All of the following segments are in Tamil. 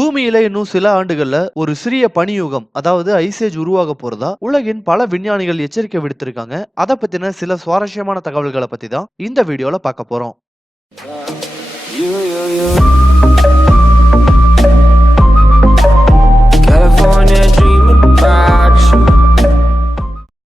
பூமியில இன்னும் சில ஆண்டுகள்ல ஒரு சிறிய பனியுகம் அதாவது ஐசேஜ் உருவாக போறதா உலகின் பல விஞ்ஞானிகள் எச்சரிக்கை விடுத்திருக்காங்க. அதை பத்தின சில சுவாரஸ்யமான தகவல்களை பத்தி தான் இந்த வீடியோல பார்க்க போறோம்.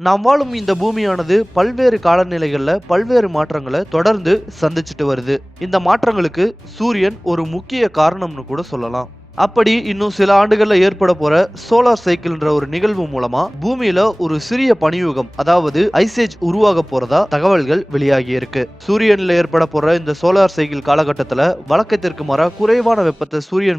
நாம் வாழும் இந்த பூமியானது பல்வேறு காலநிலைகள்ல பல்வேறு மாற்றங்களை தொடர்ந்து சந்திச்சுட்டு வருது. இந்த மாற்றங்களுக்கு சூரியன் ஒரு முக்கிய காரணம்னு கூட சொல்லலாம். அப்படி இன்னும் சில ஆண்டுகளில் ஏற்பட போற சோலார் சைக்கிள்ன்ற ஒரு நிகழ்வு மூலமா பூமியில ஒரு சிறிய பனியுகம் அதாவது ஐசேஜ் உருவாக போறதா தகவல்கள் வெளியாகி இருக்கு. சூரியன்ல ஏற்பட போற இந்த சோலார் சைக்கிள் காலகட்டத்துல வழக்கத்திற்கு மாறா குறைவான வெப்பத்தை சூரியன்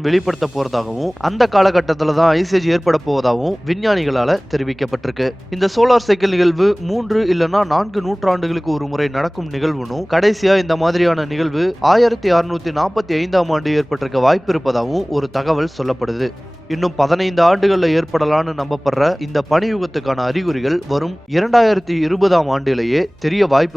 வெளிப்படுத்த போறதாகவும் அந்த காலகட்டத்துல தான் ஐசேஜ் ஏற்பட போவதாகவும் விஞ்ஞானிகளால தெரிவிக்கப்பட்டிருக்கு. இந்த சோலார் சைக்கிள் நிகழ்வு மூன்று இல்லனா நான்கு நூற்றாண்டுகளுக்கு ஒரு முறை நடக்கும் நிகழ்வுனும் கடைசியா இந்த மாதிரியான நிகழ்வு ஆயிரத்தி அறுநூத்தி நாற்பத்தி ஐந்தாம் ஆண்டு ஏற்பட்டிருக்க வாய்ப்பு இருப்பதாகவும் ஒரு தகவல் சொல்லப்படுது. இன்னும் பதினைந்து ஆண்டுகளில் ஏற்படலாம்னு நம்பப்படுற இந்த பனியுகத்துக்கான அறிகுறிகள் வரும் இரண்டாயிரத்தி இருபதாம் ஆண்டிலேயே தெரிய வாய்ப்பு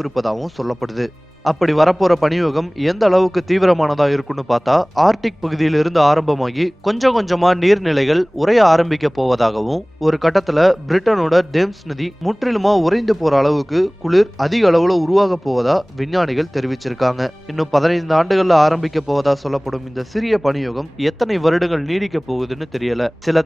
இருப்பதாகவும் சொல்லப்படுது. அப்படி வரப்போற பனியோகம் எந்த அளவுக்கு தீவிரமானதா இருக்கும்னு பார்த்தா ஆர்டிக் பகுதியிலிருந்து ஆரம்பமாகி கொஞ்சம் கொஞ்சமா நீர்நிலைகள் உறைய ஆரம்பிக்க போவதாகவும் ஒரு கட்டத்துல பிரிட்டனோட டேம்ஸ் நதி முற்றிலுமா உறைந்து போற அளவுக்கு குளிர் அதிக அளவுல உருவாக போவதா விஞ்ஞானிகள் தெரிவிச்சிருக்காங்க. இன்னும் பதினைந்து ஆண்டுகள்ல ஆரம்பிக்க போவதா சொல்லப்படும் இந்த சிறிய பனியோகம் எத்தனை வருடங்கள் நீடிக்க போகுதுன்னு தெரியல. சில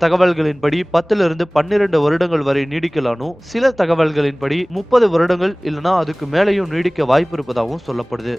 தகவல்களின்படி பத்துல இருந்து பன்னிரண்டு வருடங்கள் வரை நீடிக்கலானும் சில தகவல்களின்படி முப்பது வருடங்கள் இல்லைன்னா அதுக்கு மேலேயும் நீடிக்க வாய்ப்பு இருப்பதாகவும் சொல்லப்படுது.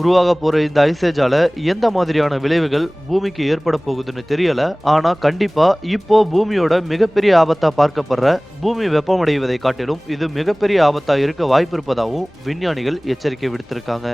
உருவாக போற இந்த ஐசேஜால எந்த மாதிரியான விளைவுகள் பூமிக்கு ஏற்பட போகுதுன்னு தெரியல. ஆனா கண்டிப்பா இப்போ பூமியோட மிகப்பெரிய ஆபத்தா பார்க்கப்படுற பூமி வெப்பமடைவதை காட்டிலும் இது மிகப்பெரிய ஆபத்தா இருக்க வாய்ப்பு இருப்பதாகவும் விஞ்ஞானிகள் எச்சரிக்கை விடுத்திருக்காங்க.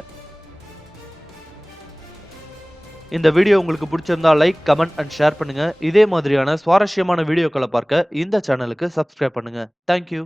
இந்த வீடியோ உங்களுக்கு பிடிச்சிருந்தா லைக் கமெண்ட் அண்ட் ஷேர் பண்ணுங்க. இதே மாதிரியான சுவாரஸ்யமான வீடியோக்களை பார்க்க இந்த சேனலுக்கு சப்ஸ்கிரைப் பண்ணுங்க. தேங்க்யூ